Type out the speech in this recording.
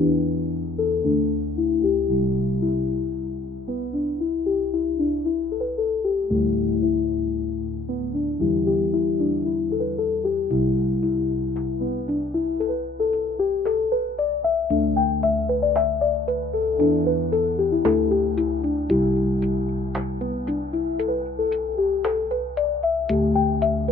you.